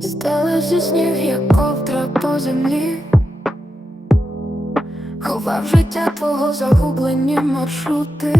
Стала зі сніг, як ковдра по землі, ховав життя твого загублені маршрути.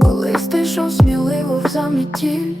Колись ти йшов сміливо в заметі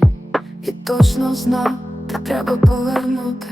і точно знав, де треба повернути.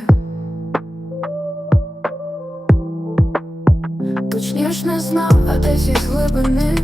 Точніш не знав, а десь із глибини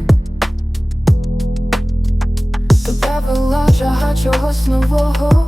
жага чогось нового.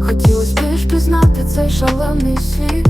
Хотілось більш пізнати цей шалений світ,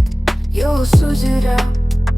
його сузіря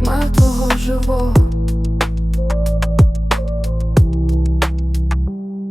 мертвого живого.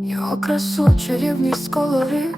Його красу, чарівність колорит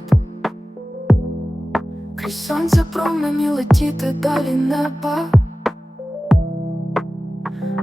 Крізь сонце промені летіти далі неба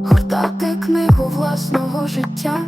Гортати книгу власного життя,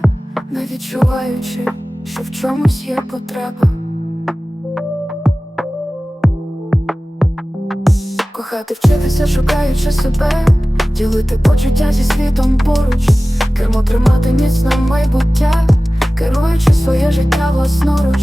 не відчуваючи, що в чомусь є потреба. Кохати, вчитися, шукаючи себе, ділити почуття зі світом поруч, кермо тримати міцно майбуття, керуючи своє життя власноруч.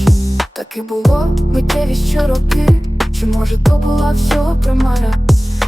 Так і було миттєвість що роки, чи може то була всього примара?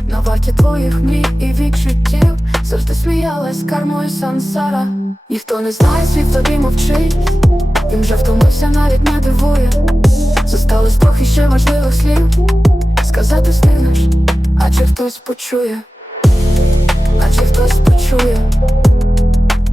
На варті твоїх мрій і вік життів Завжди сміялась кармою сансара. Ніхто не знає, світ тобі мовчить вже втомився, навіть не дивує. Зосталось трохи ще важливих слів. Сказати встигнеш, а чи хтось почує, а чи хтось почує,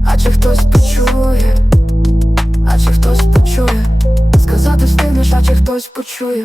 а чи хтось почує, а чи хтось почує, сказати встигнеш, а чи хтось почує.